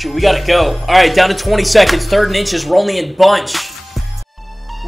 Shoot, we gotta go. All right, down to 20 seconds. Third and inches. We're only in bunch.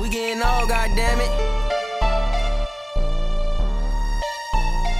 We getting old, goddammit.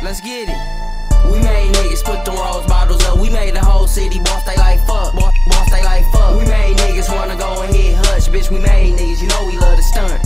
Let's get it. We made niggas put them rose bottles up. We made the whole city boss they like fuck. Boss, boss they like fuck. We made niggas wanna go and hit hush, bitch. We made niggas, you know we love to stunt.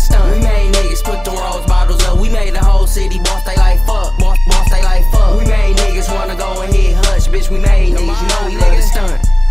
Stunt. We made niggas put them rose bottles up. We made the whole city boss they like fuck. Boss, boss like fuck. We made niggas wanna go and hit hush, bitch. We made niggas, you know we love to stunt.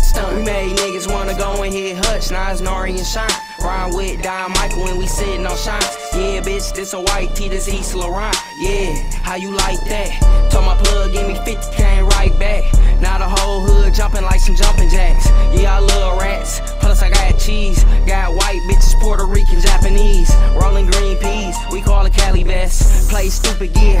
Stunt. We made niggas wanna go and hit Hutch, Nas, Nari, and Shine. Rhyme with Don Michael when we sitting on shines. Yeah, bitch, this a white tee, this East Laurent. Yeah, how you like that? Told my plug, give me 50, came right back. Now the whole hood jumping like some jumping jacks. Yeah, I love rats. Plus I got cheese. Got white bitches, Puerto Rican, Japanese. Rolling green peas, we call it Cali best. Play stupid, get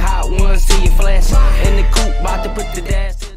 hot ones to your flesh. In the coop, about to put the dash.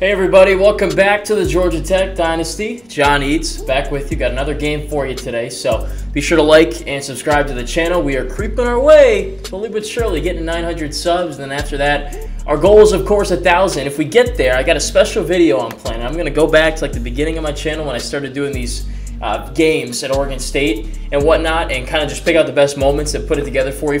Hey everybody, welcome back to the Georgia Tech Dynasty. John Eads back with you. Got another game for you today, so be sure to like and subscribe to the channel. We are creeping our way, slowly but surely, getting 900 subs. And then after that, our goal is of course a thousand. If we get there, I got a special video I'm planning. I'm gonna go back to like the beginning of my channel when I started doing these uh, games at Oregon State and whatnot, and kind of just pick out the best moments and put it together for you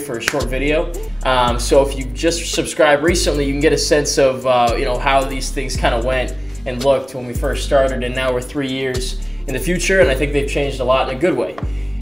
for a short video. Um, so if you just subscribed recently, you can get a sense of uh, you know how these things kind of went and looked when we first started, and now we're three years in the future, and I think they've changed a lot in a good way.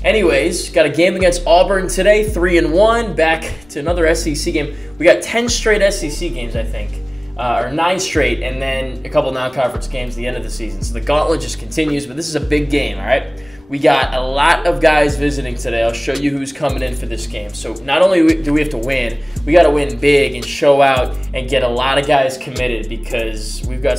Anyways, got a game against Auburn today, three and one. Back to another SEC game. We got ten straight SEC games, I think uh, or nine straight, and then a couple non-conference games at the end of the season. So the gauntlet just continues, but this is a big game, all right? We got a lot of guys visiting today. I'll show you who's coming in for this game. So not only do we have to win, we got to win big and show out and get a lot of guys committed because we've got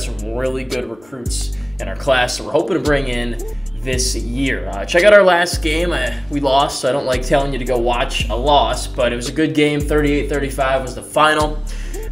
some really good recruits in our class. that we're hoping to bring in this year. Uh, check out our last game. I, we lost, so I don't like telling you to go watch a loss, but it was a good game. 38-35 was the final.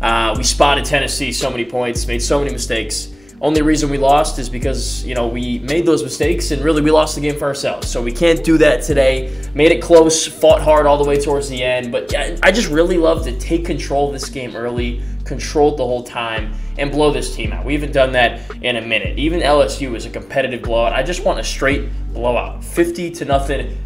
Uh, we spotted Tennessee so many points, made so many mistakes. Only reason we lost is because you know we made those mistakes and really we lost the game for ourselves. So we can't do that today. Made it close, fought hard all the way towards the end, but yeah, I just really love to take control of this game early, control it the whole time, and blow this team out. We haven't done that in a minute. Even LSU is a competitive blowout. I just want a straight blowout, 50 to nothing.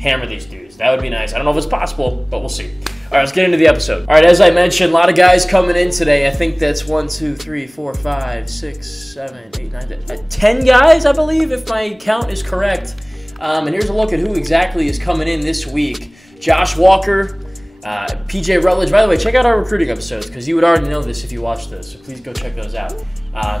Hammer these dudes. That would be nice. I don't know if it's possible, but we'll see. All right, let's get into the episode. All right, as I mentioned, a lot of guys coming in today. I think that's one, two, three, four, five, six, seven, eight, nine, ten, uh, 10 guys, I believe, if my count is correct. Um, and here's a look at who exactly is coming in this week. Josh Walker, uh, PJ Rutledge. By the way, check out our recruiting episodes because you would already know this if you watched those. So please go check those out. Uh,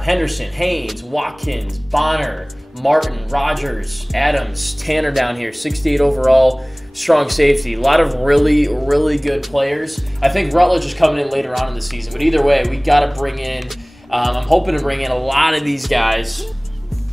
Henderson, Haynes, Watkins, Bonner, Martin, Rogers, Adams, Tanner down here, 68 overall strong safety. A lot of really, really good players. I think Rutledge is coming in later on in the season, but either way, we got to bring in. Um, I'm hoping to bring in a lot of these guys.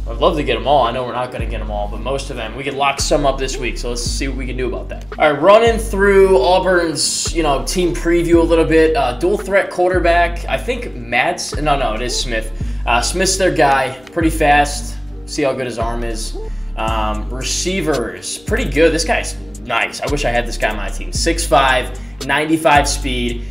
I'd love to get them all. I know we're not going to get them all, but most of them. We can lock some up this week, so let's see what we can do about that. All right, running through Auburn's, you know, team preview a little bit. Uh, dual threat quarterback. I think Matt's. No, no, it is Smith. Uh, Smith's their guy. Pretty fast. See how good his arm is. Um, receivers, pretty good. This guy's nice. I wish I had this guy on my team. 6'5", 95 speed,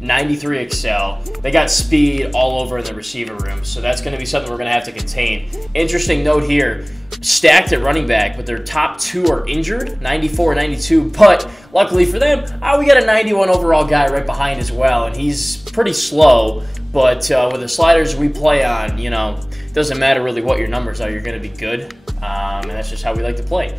93 excel. They got speed all over in the receiver room, so that's going to be something we're going to have to contain. Interesting note here, stacked at running back, but their top two are injured, 94 92. But luckily for them, uh, we got a 91 overall guy right behind as well, and he's pretty slow. But uh, with the sliders we play on, you know, doesn't matter really what your numbers are, you're going to be good. Um, and that's just how we like to play.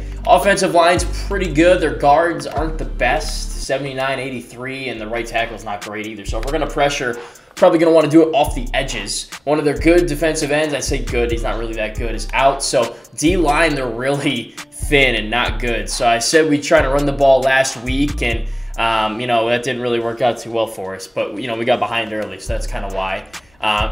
Offensive line's pretty good. Their guards aren't the best, 79, 83, and the right tackle's not great either. So if we're going to pressure, probably going to want to do it off the edges. One of their good defensive ends, I say good, he's not really that good, is out. So D-line, they're really thin and not good. So I said we try to run the ball last week, and um, you know that didn't really work out too well for us. But you know we got behind early, so that's kind of why. Um,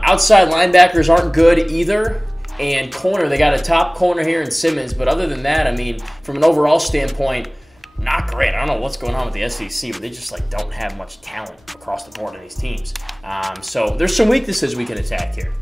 outside linebackers aren't good either and corner. They got a top corner here in Simmons, but other than that, I mean, from an overall standpoint, not great. I don't know what's going on with the SEC, but they just like don't have much talent across the board in these teams. Um, so there's some weaknesses we can attack here.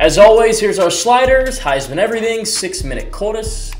As always, here's our sliders, Heisman everything, six minute CODIS,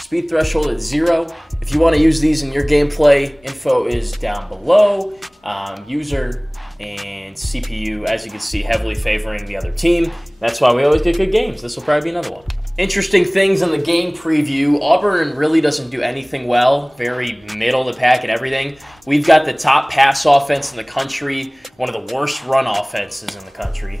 speed threshold at zero. If you want to use these in your gameplay, info is down below. um, user and CPU, as you can see, heavily favoring the other team. That's why we always get good games. This will probably be another one. Interesting things in the game preview. Auburn really doesn't do anything well. Very middle of the pack and everything. We've got the top pass offense in the country, one of the worst run offenses in the country.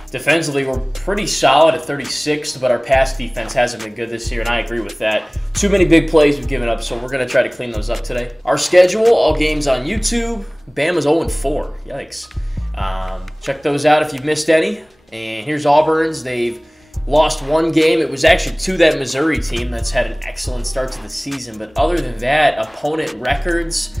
Defensively, we're pretty solid at 36th, but our pass defense hasn't been good this year, and I agree with that. Too many big plays we've given up, so we're going to try to clean those up today. Our schedule, all games on YouTube. Bama's 0-4. Yikes. Um, check those out if you've missed any. And here's Auburn's. They've lost one game. It was actually to that Missouri team that's had an excellent start to the season. But other than that, opponent records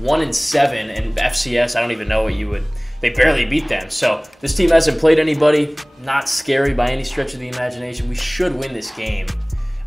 one and seven, and FCS. I don't even know what you would. They barely beat them. So this team hasn't played anybody. Not scary by any stretch of the imagination. We should win this game.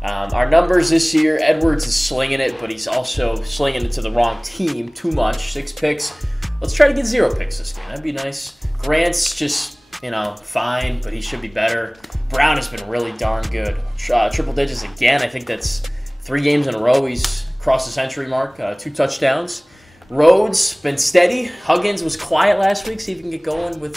Um, our numbers this year, Edwards is slinging it, but he's also slinging it to the wrong team too much. Six picks. Let's try to get zero picks this game. That'd be nice. Grant's just you know, fine, but he should be better. Brown has been really darn good. Uh, triple digits again. I think that's three games in a row. He's crossed the century mark, uh, two touchdowns. Rhodes been steady. Huggins was quiet last week. See if he can get going with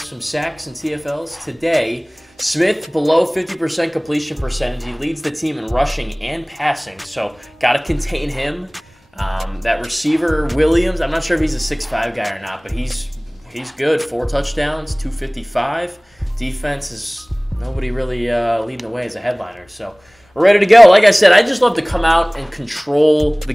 some sacks and TFLs today. Smith below 50% completion percentage. He leads the team in rushing and passing, so got to contain him. Um, that receiver Williams, I'm not sure if he's a six-five guy or not, but he's he's good. Four touchdowns, 255. Defense is nobody really uh, leading the way as a headliner. So we're ready to go. Like I said, I just love to come out and control the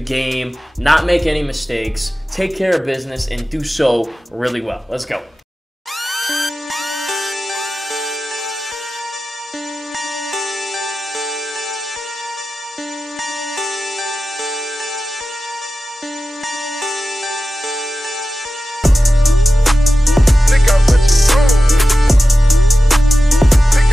game, not make any mistakes, take care of business, and do so really well. Let's go.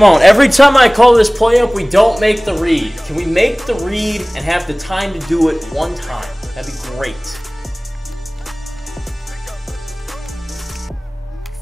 Come on. Every time I call this play up, we don't make the read. Can we make the read and have the time to do it one time? That'd be great.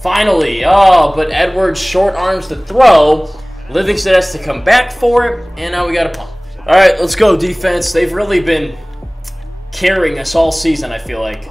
Finally. Oh, but Edwards short arms to throw. Livingston has to come back for it, and now we got a pump. All right, let's go, defense. They've really been carrying us all season, I feel like.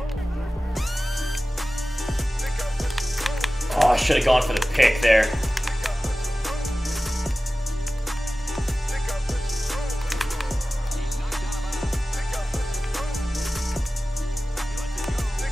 Oh, I should have gone for the pick there.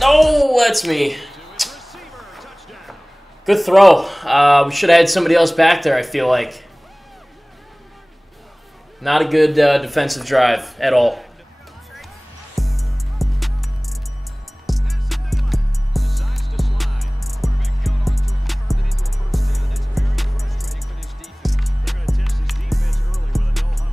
No, that's me. Good throw. Uh, we should have had somebody else back there, I feel like. Not a good uh, defensive drive at all.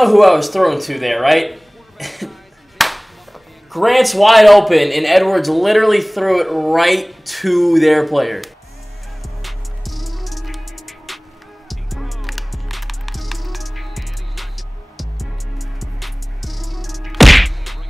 Know who I was throwing to there, right? Grant's wide open, and Edwards literally threw it right to their player.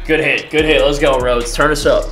Good hit, good hit. Let's go, Rhodes. Turn us up.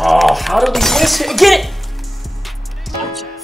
Oh, how did we miss it? Get it!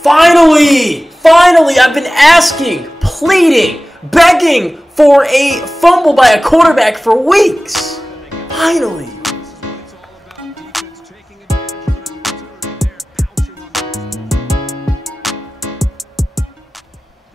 Finally! Finally! I've been asking, pleading, begging for a fumble by a quarterback for weeks. Finally.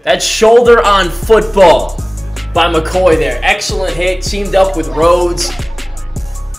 That's shoulder on football by McCoy there. Excellent hit, teamed up with Rhodes.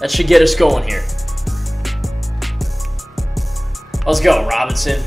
That should get us going here. Let's go, Robinson.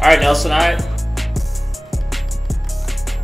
All right, Nelson, right.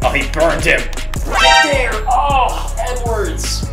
Oh, he burned him. Right there. Oh, Edwards.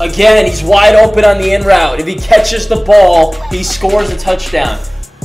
Again, he's wide open on the in route. If he catches the ball, he scores a touchdown.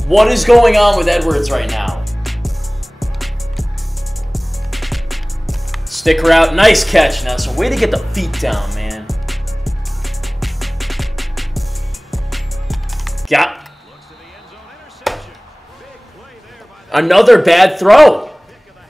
What is going on with Edwards right now? Sticker out. Nice catch, Nelson. Way to get the feet down, man. Got another bad throw.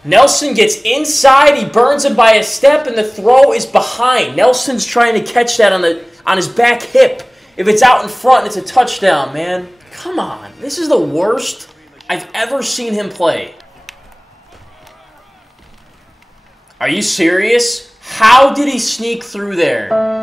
Nelson gets inside, he burns him by a step, and the throw is behind. Nelson's trying to catch that on the on his back hip. If it's out in front, it's a touchdown, man. Come on. This is the worst I've ever seen him play. Are you serious? How did he sneak through there?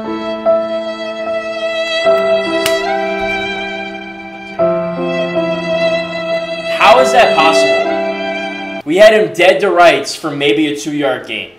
Is that possible? We had him dead to rights for maybe a two-yard gain.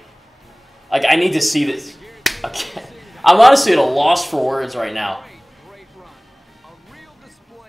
Like, I need to see this. Okay. I'm honestly at a loss for words right now.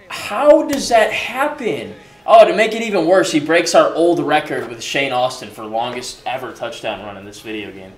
How does that happen? Oh, to make it even worse, he breaks our old record with Shane Austin for longest ever touchdown run in this video game.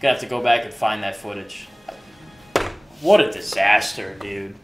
Gonna have to go back and find that footage. What a disaster, dude.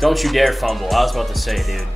Don't you dare fumble. I was about to say, dude.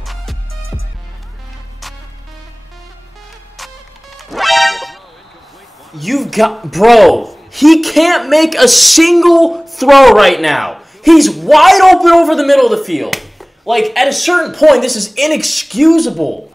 You've got... Bro, he can't make a single throw right now. He's wide open over the middle of the field. Like, at a certain point, this is inexcusable.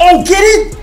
Oh, get it?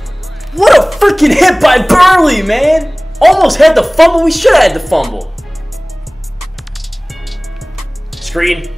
What a freaking hit by Burley, man. Almost had the fumble. We should have had the fumble. Screen.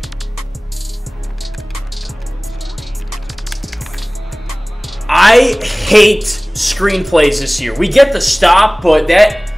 I hate screenplays this year. We get the stop, but that...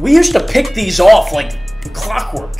We used to pick these off like clockwork.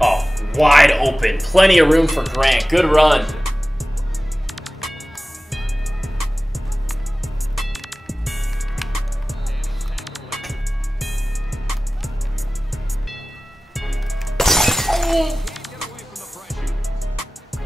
Oh, wide open. Plenty of room for Grant. Good run.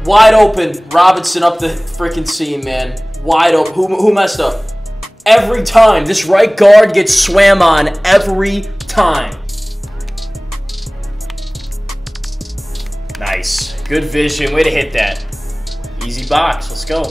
Wide open. Robinson up the freaking seam, man. Wide open. Who, who messed up? Every time. This right guard gets swam on every time. Nice. Good vision. Way to hit that. Easy box. Let's go.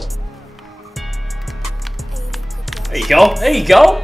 There you go. There you go.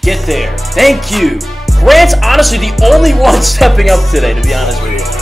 Get there. Thank you. Grant's honestly the only one stepping up today, to be honest with you.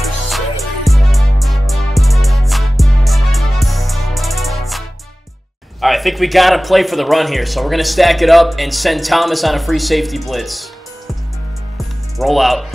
All right, I think we got to play for the run here, so we're going to stack it up and send Thomas on a free safety blitz. Roll out.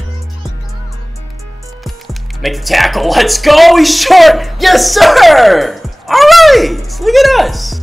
Make the tackle. Let's go. He's short. Yes, sir. All right. Look at us.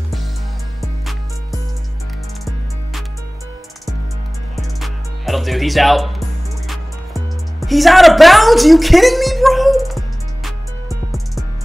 That'll do. He's out. He's out of bounds. Are you kidding me, bro?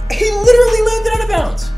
He literally landed out of bounds.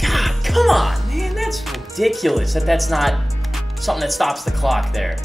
God, come on, man. That's ridiculous that that's not something that stops the clock there.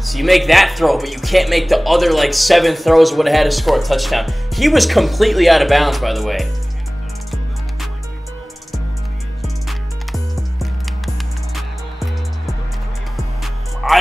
So you make that throw, but you can't make the other like seven throws would have had to score a touchdown. He was completely out of bounds, by the way.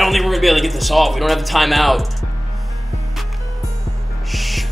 Don't think we're gonna be able to get this off. We don't have the timeout.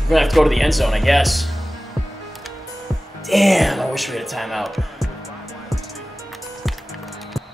We're gonna have to go to the end zone, I guess. Damn, I wish we had a timeout.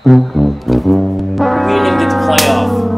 We didn't even get the playoff.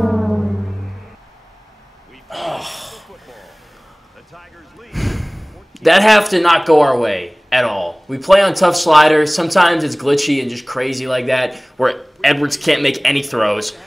That have to not go our way at all. We play on tough sliders. Sometimes it's glitchy and just crazy like that, where Edwards can't make any throws.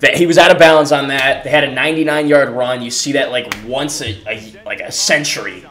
That he was out of bounds on that. They had a 99-yard run. You see that like once a, a like a century.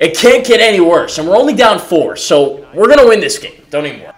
It can't get any worse, and we're only down four, so we're gonna win this game. Don't even worry.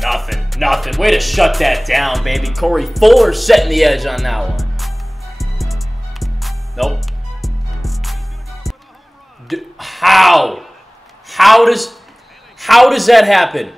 Nothing, nothing. Way to shut that down, baby. Corey Fuller setting the edge on that one. Nope. D how? How does... How does that happen?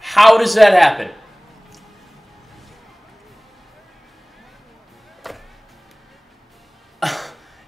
How does that happen?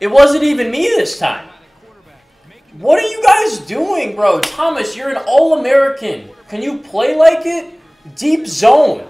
It wasn't even me this time. What are you guys doing, bro? Thomas, you're an All-American. Can you play like it? Deep zone.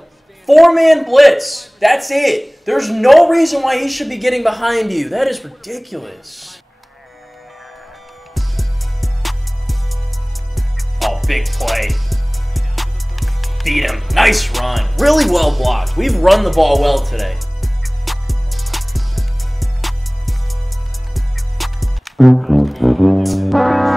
Four-man blitz. That's it. There's no reason why he should be getting behind you. That is ridiculous. Oh, big play. Beat him. Nice run. Really well blocked. We've run the ball well today. That's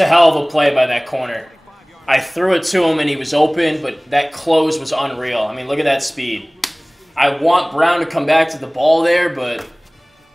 a hell of a play by that corner. I threw it to him and he was open, but that close was unreal. I mean, look at that speed. I want Brown to come back to the ball there, but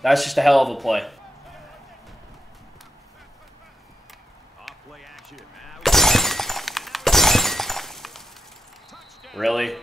that's just a hell of a play. Really?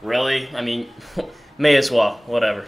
Really? I mean, may as well. Whatever.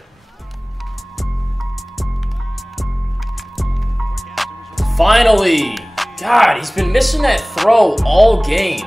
Finally! God, he's been missing that throw all game.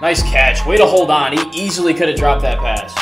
Nice catch. Way to hold on. He easily could have dropped that pass.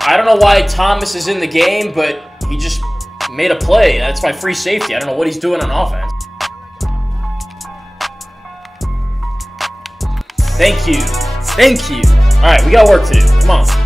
I don't know why Thomas is in the game, but he just made a play. That's my free safety. I don't know what he's doing on offense. Thank you. Thank you. All right, we got work to do. Come on.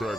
Like,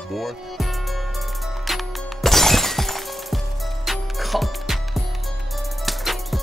come.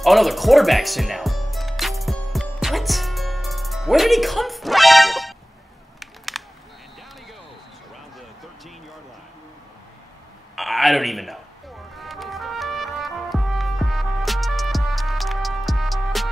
Oh no, the quarterback's in now. What? Where did he come from? I don't even know.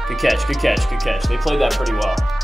Good catch, good catch, good catch. They played that pretty well.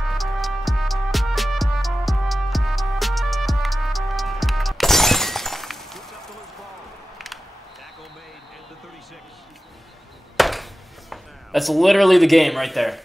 That's literally the game right there.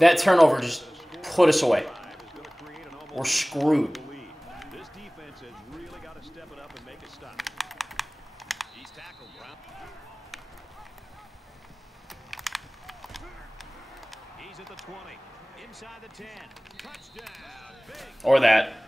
That turnover just put us away. We're screwed. Or defense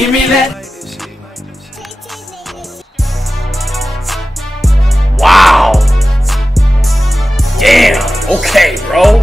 Give me that. Wow. Damn. Okay, bro.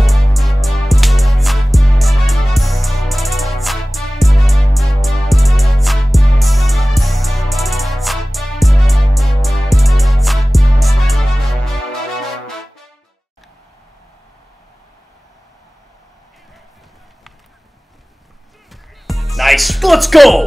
Nice. Let's go.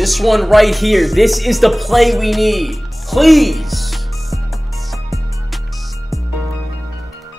This one right here. This is the play we need. Please.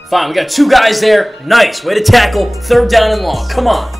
Fine, we got two guys there. Nice. Way to tackle. Third down and long. Come on.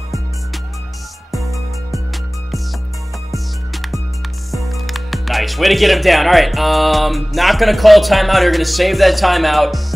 Nice. Way to get him down. All right. Um, not going to call timeout. You're going to save that timeout.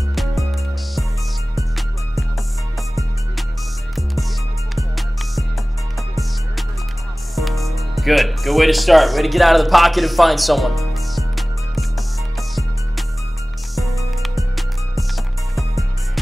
Good. Good way to start. Way to get out of the pocket and find someone.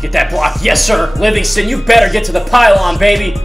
Get that block. Yes, sir. Livingston, you better get to the pylon, baby.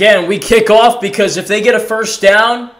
Again, we kick off because if they get a first down,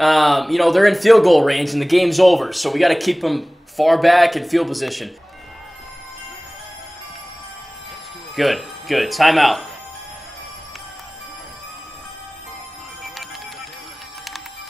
um, you know, they're in field goal range and the game's over. So we got to keep them far back in field position. Good, good. Timeout.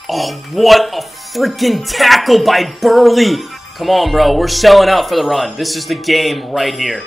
Oh, what a freaking tackle by Burley. Come on, bro. We're selling out for the run. This is the game right here.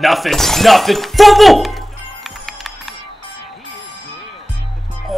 Nothing, nothing. Fumble!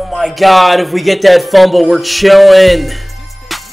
Oh my god, if we get that fumble, we're chilling.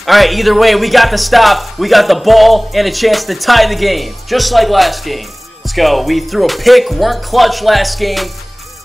Alright, either way, we got the stop, we got the ball, and a chance to tie the game. Just like last game. Let's go. We threw a pick, weren't clutch last game.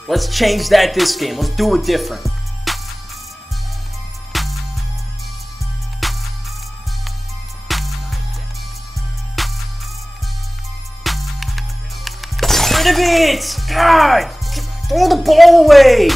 Let's change that this game. Let's do it different. Rid of it! God! Throw the ball away!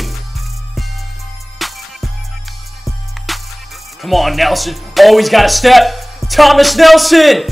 Come on, Nelson. Always got a step. Thomas Nelson!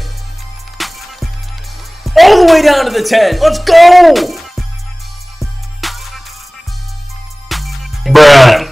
All the way down to the 10. Let's go! Bruh.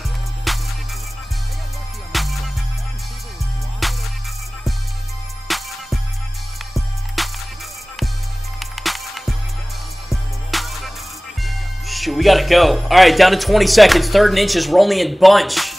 Shoot, we gotta go. All right, down to 20 seconds. Third and inches. We're only in bunch.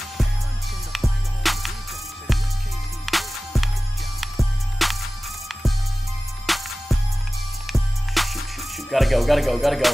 Gotta go.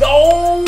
No!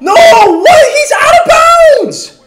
No! What? He's out of bounds!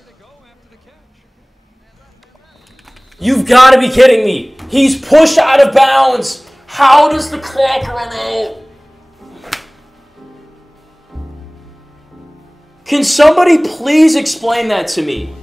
You've got to be kidding me. He's pushed out of bounds. How does the clock run out? Can somebody please explain that to me?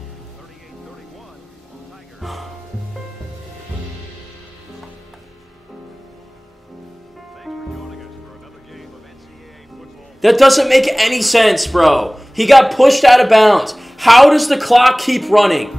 That doesn't make any sense, bro. He got pushed out of bounds. How does the clock keep running?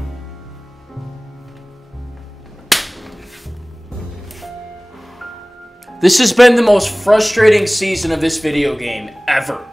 This has been the most frustrating season of this video game ever.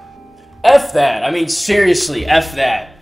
F that. I mean, seriously, F that.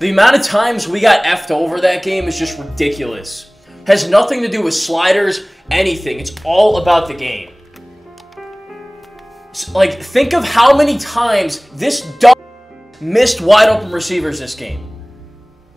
The amount of times we got F'd over that game is just ridiculous. Has nothing to do with sliders, anything. It's all about the game. Like, think of how many times this dumb missed wide open receivers this game.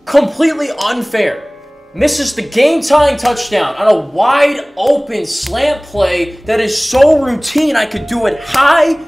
Completely unfair. Misses the game tying touchdown on a wide open slant play that is so routine I could do it high,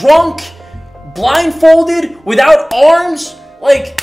drunk, blindfolded, without arms. Like,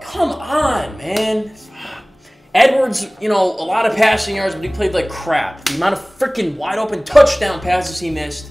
come on, man. Edwards, you know, a lot of passing yards, but he played like crap. The amount of freaking wide open touchdown passes he missed.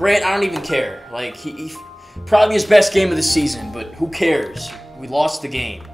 Grant, I don't even care. Like, he, he probably his best game of the season, but who cares? We lost the game.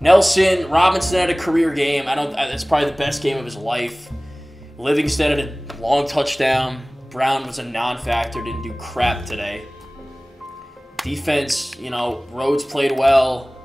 Nelson Robinson had a career game. I don't. That's probably the best game of his life. Livingston had a long touchdown. Brown was a non-factor. Didn't do crap today. Defense, you know, Rhodes played well.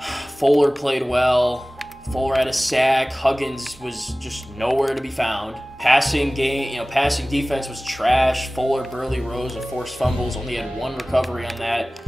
Fuller played well. Fuller had a sack. Huggins was just nowhere to be found. Passing game, you know, passing defense was trash. Fuller, Burley, Rose, and forced fumbles. Only had one recovery on that.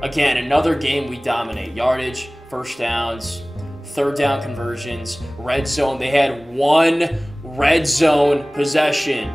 Again, another game we dominate. Yardage, first downs, third down conversions, red zone. They had one red zone possession.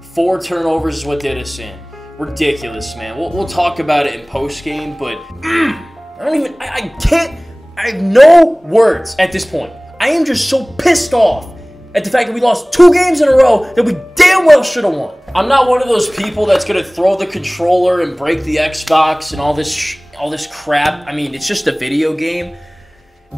Four turnovers is what did us in. Ridiculous, man. We'll, we'll talk about it in post game, but mm, I don't even. I, I can't. I have no words at this point. I am just so pissed off at the fact that we lost two games in a row that we damn well should have won. I'm not one of those people that's gonna throw the controller and break the Xbox and all this all this crap. I mean, it's just a video game,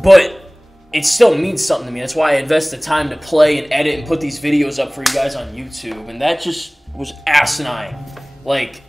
but it still means something to me. That's why I invest the time to play and edit and put these videos up for you guys on YouTube. And that just was asinine. Like,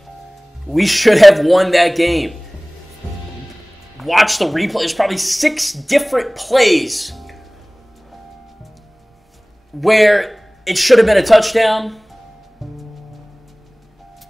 we should have won that game. Watch the replay. There's probably six different plays where it should have been a touchdown.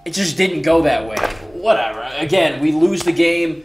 It just didn't go that way. Whatever. Again, we lose the game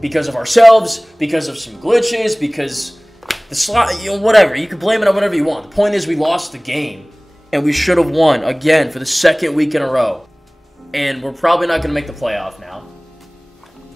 because of ourselves, because of some glitches, because the slot, you know, whatever. You can blame it on whatever you want. The point is, we lost the game. and we should have won again for the second week in a row. And we're probably not going to make the playoff now.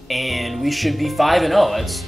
And we should be 5 and 0. That's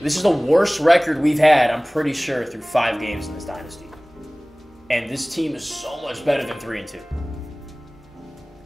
this is the worst record we've had, I'm pretty sure, through 5 games in this dynasty. And this team is so much better than 3 and 2.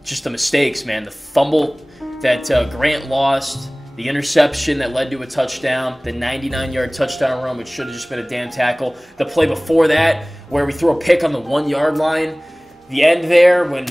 Just the mistakes, man. The fumble that uh, Grant lost, the interception that led to a touchdown, the 99 yard touchdown run, which should have just been a damn tackle. The play before that, where we threw a pick on the one yard line. The end there, when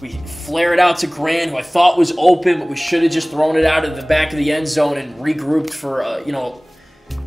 we flare it out to Grant, who I thought was open, but we should have just thrown it out of the back of the end zone and regrouped for, uh, you know,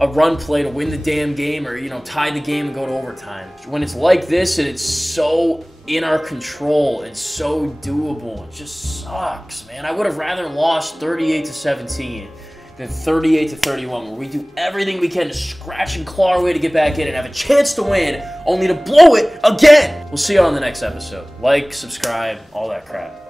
a run play to win the damn game or, you know, tie the game and go to overtime. When it's like this and it's so in our control and so doable, it just sucks, man. I would have rather lost 38 to 17 than 38 to 31, where we do everything we can to scratch and claw our way to get back in and have a chance to win, only to blow it again. We'll see you on the next episode. Like, subscribe, all that crap.